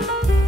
Bye.